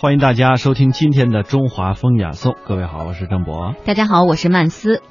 欢迎大家收听今天的《中华风雅颂》。各位好，我是郑博。大家好，我是曼斯。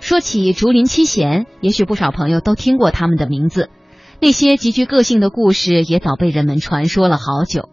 说起竹林七贤，也许不少朋友都听过他们的名字。那些极具个性的故事，也早被人们传说了好久。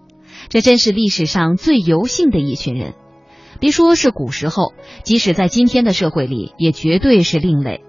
这真是历史上最游性的一群人。别说是古时候，即使在今天的社会里，也绝对是另类。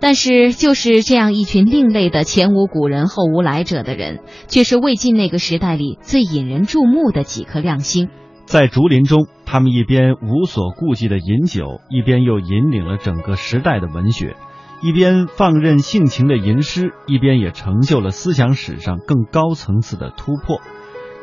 但是，就是这样一群另类的前无古人后无来者的人，却是魏晋那个时代里最引人注目的几颗亮星。在竹林中，他们一边无所顾忌的饮酒，一边又引领了整个时代的文学；一边放任性情的吟诗，一边也成就了思想史上更高层次的突破。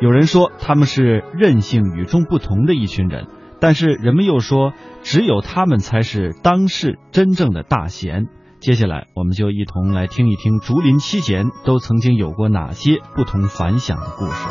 有人说他们是任性与众不同的一群人，但是人们又说，只有他们才是当世真正的大贤。接下来，我们就一同来听一听竹林七贤都曾经有过哪些不同凡响的故事。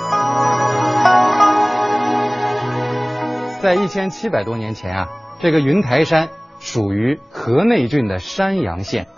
在一千七百多年前啊，这个云台山属于河内郡的山阳县。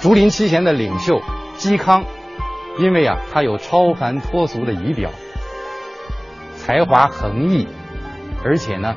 竹林七贤的领袖嵇康，因为啊他有超凡脱俗的仪表，才华横溢，而且呢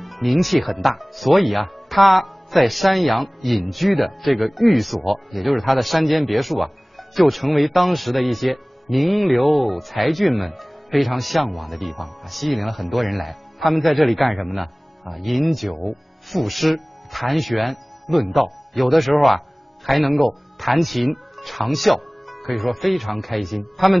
名气很大，所以啊他。在山阳隐居的这个寓所，也就是他的山间别墅啊，就成为当时的一些名流才俊们非常向往的地方啊，吸引了很多人来。他们在这里干什么呢？啊，饮酒、赋诗、谈玄、论道，有的时候啊还能够弹琴、长啸，可以说非常开心。他们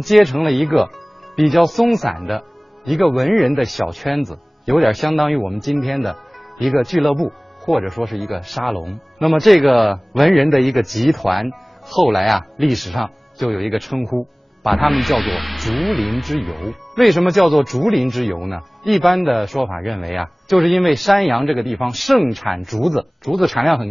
结成了一个比较松散的一个文人的小圈子，有点相当于我们今天的一个俱乐部。或者说是一个沙龙，那么这个文人的一个集团，后来啊，历史上就有一个称呼，把他们叫做竹林之游。为什么叫做竹林之游呢？一般的说法认为啊，就是因为山阳这个地方盛产竹子，竹子产量很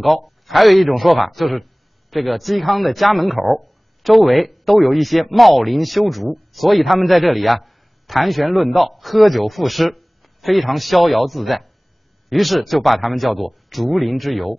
高。还有一种说法就是，这个嵇康的家门口周围都有一些茂林修竹，所以他们在这里啊，谈玄论道、喝酒赋诗，非常逍遥自在。于是就把他们叫做竹林之游，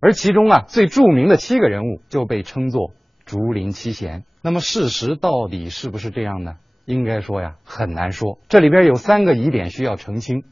而其中啊最著名的七个人物就被称作竹林七贤。那么事实到底是不是这样呢？应该说呀很难说。这里边有三个疑点需要澄清。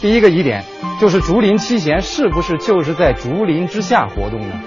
第一个疑点就是竹林七贤是不是就是在竹林之下活动呢？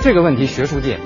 这个问题学术界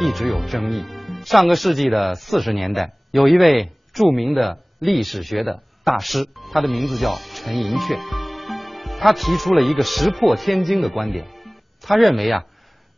一直有争议。上个世纪的四十年代，有一位著名的历史学的大师，他的名字叫陈寅恪。他提出了一个石破天惊的观点，他认为啊，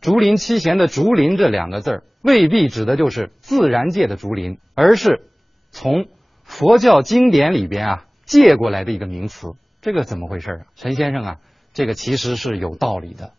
竹林七贤的“竹林”这两个字儿未必指的就是自然界的竹林，而是从佛教经典里边啊借过来的一个名词。这个怎么回事啊？陈先生啊，这个其实是有道理的，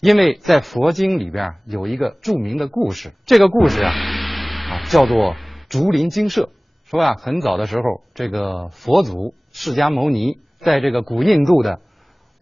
因为在佛经里边有一个著名的故事，这个故事啊啊叫做竹林精舍。说啊，很早的时候，这个佛祖释迦牟尼在这个古印度的。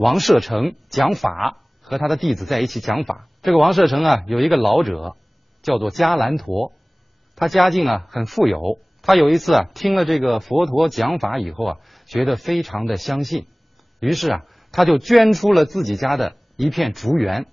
王舍城讲法，和他的弟子在一起讲法。这个王舍城啊，有一个老者，叫做迦兰陀，他家境啊很富有。他有一次啊，听了这个佛陀讲法以后啊，觉得非常的相信，于是啊，他就捐出了自己家的一片竹园，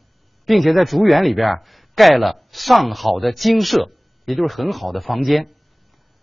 并且在竹园里边啊，盖了上好的精舍，也就是很好的房间，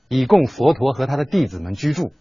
以供佛陀和他的弟子们居住。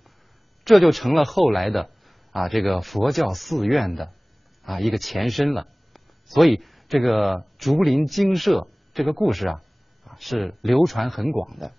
这就成了后来的。啊，这个佛教寺院的啊一个前身了，所以这个竹林精舍这个故事啊啊是流传很广的。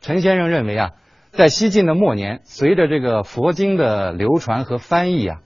陈先生认为啊，在西晋的末年，随着这个佛经的流传和翻译啊，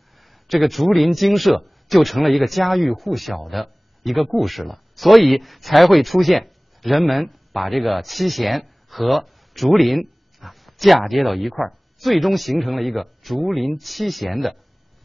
这个竹林精舍就成了一个家喻户晓的一个故事了，所以才会出现人们把这个七贤和竹林啊嫁接到一块儿。最终形成了一个竹林七贤的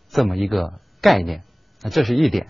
这么一个概念，那这是一点。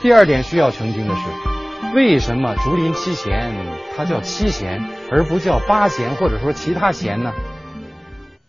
第二点需要澄清的是，为什么竹林七贤它叫七贤而不叫八贤或者说其他贤呢？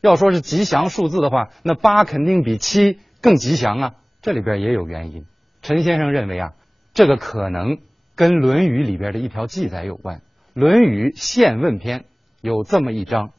要说是吉祥数字的话，那八肯定比七更吉祥啊。这里边也有原因。陈先生认为啊，这个可能跟《论语》里边的一条记载有关，《论语宪问篇》有这么一章。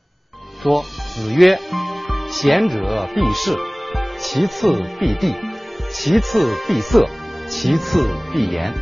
说子曰：“贤者必士，其次必地，其次必色，其次必言。”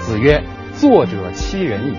子曰：“作者欺人矣。”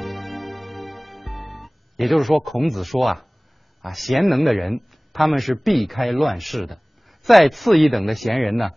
也就是说，孔子说啊，啊，贤能的人他们是避开乱世的，再次一等的贤人呢，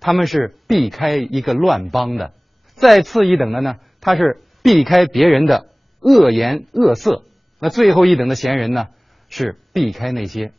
他们是避开一个乱邦的；再次一等的呢，他是避开别人的恶言恶色；那最后一等的贤人呢，是避开那些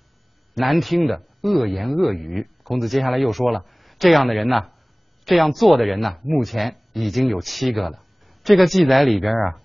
难听的恶言恶语。孔子接下来又说了，这样的人呢，这样做的人呢，目前已经有七个了。这个记载里边啊，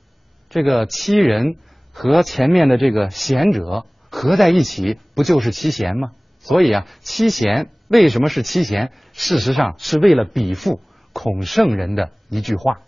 这个七人和前面的这个贤者合在一起，不就是七贤吗？所以啊，七贤为什么是七贤？事实上是为了比附孔圣人的一句话。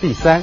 第三，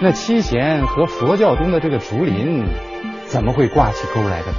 那七贤和佛教中的这个竹林怎么会挂起钩来的呢？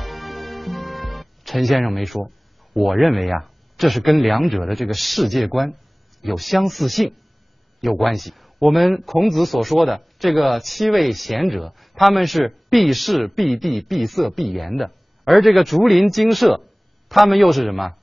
陈先生没说。我认为啊，这是跟两者的这个世界观有相似性有关系。我们孔子所说的这个七位贤者，他们是避世、避地、避色、避言的；而这个竹林精舍，他们又是什么？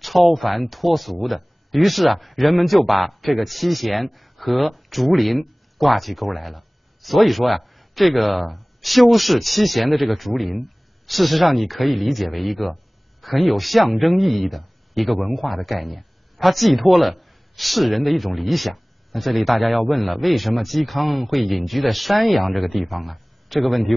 超凡脱俗的。于是啊，人们就把这个七贤和竹林挂起钩来了。所以说呀，这个修饰七贤的这个竹林，事实上你可以理解为一个。很有象征意义的一个文化的概念，它寄托了世人的一种理想。那这里大家要问了，为什么嵇康会隐居在山阳这个地方啊？这个问题，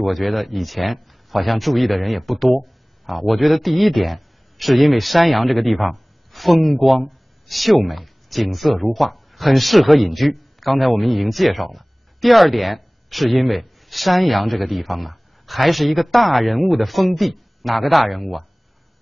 我觉得以前好像注意的人也不多啊。我觉得第一点是因为山阳这个地方风光秀美，景色如画，很适合隐居。刚才我们已经介绍了。第二点是因为山阳这个地方啊，还是一个大人物的封地。哪个大人物啊？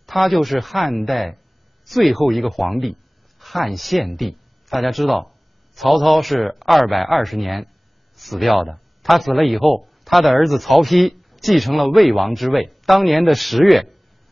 他就是汉代最后一个皇帝汉献帝。大家知道，曹操是二百二十年死掉的。他死了以后，他的儿子曹丕继承了魏王之位。当年的十月，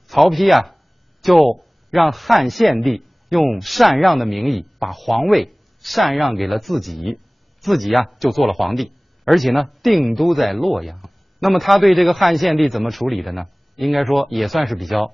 曹丕啊，就让汉献帝用禅让的名义把皇位禅让给了自己，自己啊就做了皇帝，而且呢定都在洛阳。那么他对这个汉献帝怎么处理的呢？应该说也算是比较。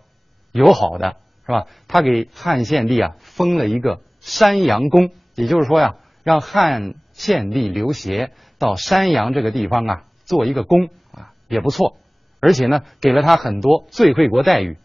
友好的是吧？他给汉献帝啊封了一个山阳公，也就是说呀，让汉献帝刘协到山阳这个地方啊做一个公啊也不错，而且呢给了他很多最惠国待遇，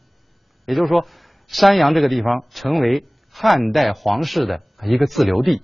也就是说，山阳这个地方成为汉代皇室的一个自留地，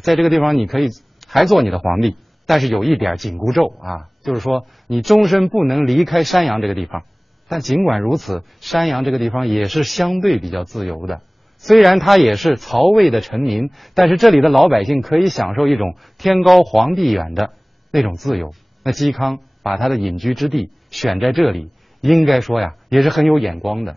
在这个地方你可以还做你的皇帝，但是有一点紧箍咒啊，就是说你终身不能离开山阳这个地方。但尽管如此，山阳这个地方也是相对比较自由的。虽然它也是曹魏的臣民，但是这里的老百姓可以享受一种天高皇帝远的那种自由。那嵇康把他的隐居之地选在这里，应该说呀，也是很有眼光的。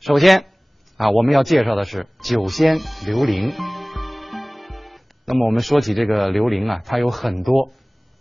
首先，啊，我们要介绍的是酒仙刘伶。那么我们说起这个刘伶啊，他有很多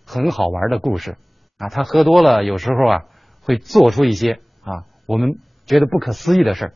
很好玩的故事啊。他喝多了，有时候啊，会做出一些啊。我们觉得不可思议的事儿，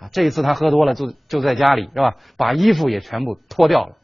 啊，这一次他喝多了，就就在家里是吧，把衣服也全部脱掉了，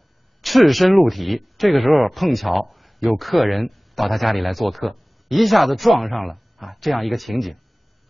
赤身露体。这个时候碰巧有客人到他家里来做客，一下子撞上了啊这样一个情景，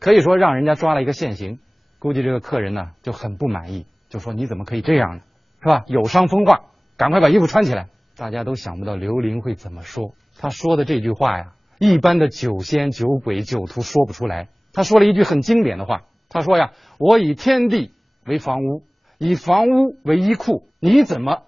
可以说让人家抓了一个现行。估计这个客人呢就很不满意，就说你怎么可以这样呢？是吧？有伤风化，赶快把衣服穿起来。大家都想不到刘伶会怎么说，他说的这句话呀，一般的酒仙、酒鬼、酒徒说不出来。他说了一句很经典的话，他说呀：“我以天地为房屋，以房屋为衣裤，你怎么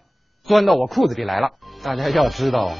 钻到我裤子里来了？”大家要知道，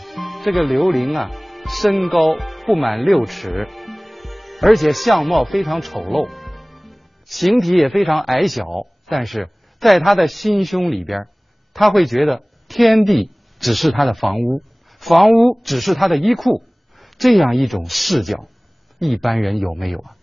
这个刘伶啊，身高不满六尺，而且相貌非常丑陋，形体也非常矮小，但是在他的心胸里边，他会觉得天地只是他的房屋，房屋只是他的衣裤，这样一种视角，一般人有没有啊？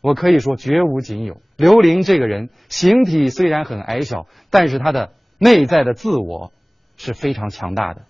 我可以说绝无仅有。刘伶这个人形体虽然很矮小，但是他的内在的自我是非常强大的。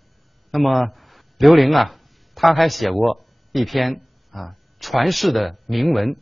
那么，刘伶啊，他还写过一篇啊传世的铭文，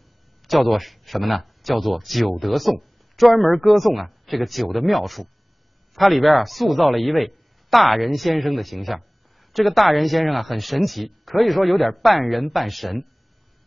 叫做什么呢？叫做《酒德颂》，专门歌颂啊这个酒的妙处。它里边啊塑造了一位大人先生的形象。这个大人先生啊很神奇，可以说有点半人半神。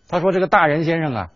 他说这个大人先生啊。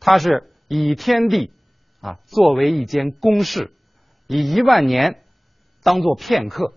他是以天地啊作为一间公室，以一万年当做片刻。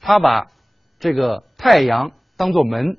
他把这个太阳当做门，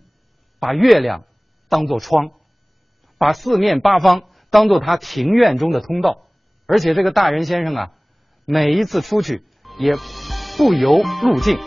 把月亮当做窗，把四面八方当做他庭院中的通道。而且这个大人先生啊，每一次出去也不由路径，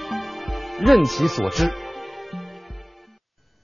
任其所知。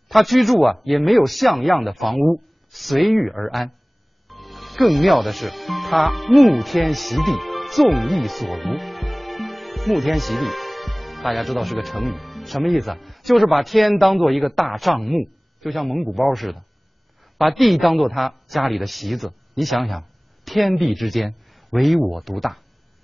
他居住啊也没有像样的房屋，随遇而安。更妙的是，他沐天席地，纵意所如。沐天席地，大家知道是个成语，什么意思？就是把天当做一个大帐幕，就像蒙古包似的，把地当做他家里的席子。你想想，天地之间唯我独大，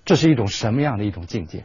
这是一种什么样的一种境界？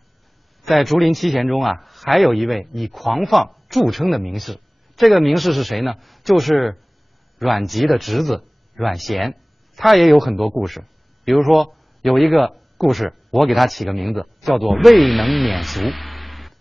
在竹林七贤中啊，还有一位以狂放著称的名士，这个名士是谁呢？就是阮籍的侄子阮咸。他也有很多故事，比如说有一个故事，我给他起个名字，叫做“未能免俗”。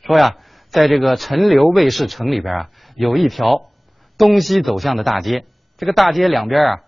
说呀，在这个陈留卫士城里边啊，有一条东西走向的大街，这个大街两边啊，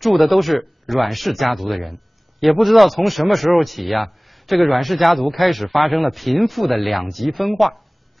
住的都是阮氏家族的人。也不知道从什么时候起呀，这个阮氏家族开始发生了贫富的两极分化，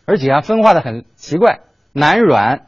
而且啊，分化的很奇怪，南阮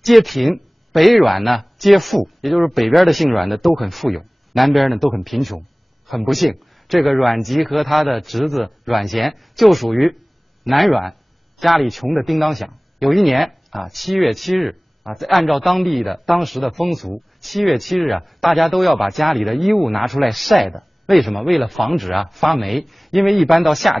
皆贫，北阮呢皆富，也就是北边的姓阮的都很富有。南边呢都很贫穷，很不幸，这个阮籍和他的侄子阮咸就属于南阮，家里穷的叮当响。有一年啊，七月七日啊，在按照当地的当时的风俗，七月七日啊，大家都要把家里的衣物拿出来晒的。为什么？为了防止啊发霉。因为一般到夏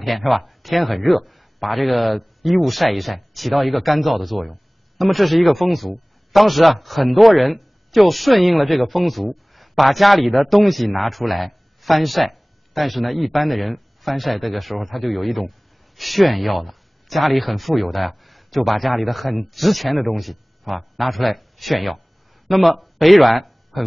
天是吧，天很热，把这个衣物晒一晒，起到一个干燥的作用。那么这是一个风俗。当时啊，很多人就顺应了这个风俗。把家里的东西拿出来翻晒，但是呢，一般的人翻晒这个时候他就有一种炫耀了。家里很富有的呀，就把家里的很值钱的东西啊拿出来炫耀。那么北阮很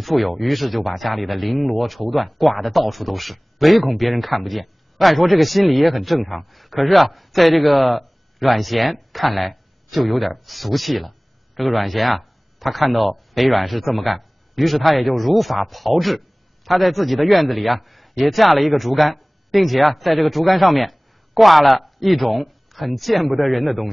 富有，于是就把家里的绫罗绸缎挂的到处都是，唯恐别人看不见。按说这个心理也很正常，可是啊，在这个阮咸看来就有点俗气了。这个阮咸啊，他看到北阮是这么干。于是他也就如法炮制，他在自己的院子里啊，也架了一个竹竿，并且啊，在这个竹竿上面挂了一种很见不得人的东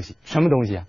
西，什么东西啊？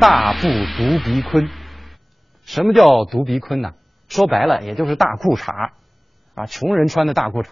大布独鼻坤。什么叫独鼻坤呢？说白了，也就是大裤衩啊，穷人穿的大裤衩，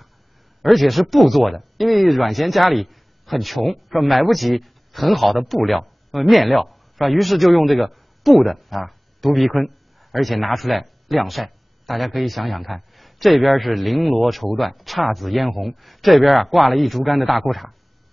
而且是布做的，因为阮咸家里很穷，是吧？买不起很好的布料、呃面料，是吧？于是就用这个布的啊独鼻坤，而且拿出来晾晒。大家可以想想看，这边是绫罗绸缎、姹紫嫣红，这边啊挂了一竹竿的大裤衩，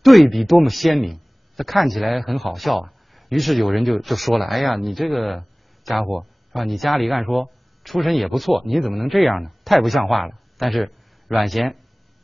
对比多么鲜明，这看起来很好笑啊。于是有人就就说了：“哎呀，你这个家伙是吧？你家里按说出身也不错，你怎么能这样呢？太不像话了。”但是阮咸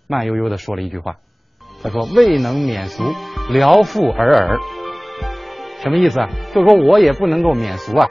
慢悠悠的说了一句话，他说：“未能免俗，聊复尔尔。”什么意思啊？就说我也不能够免俗啊。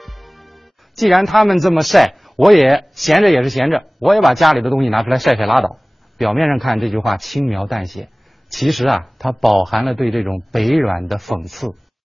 既然他们这么晒。我也闲着也是闲着，我也把家里的东西拿出来晒晒拉倒。表面上看这句话轻描淡写，其实啊，它饱含了对这种北阮的讽刺。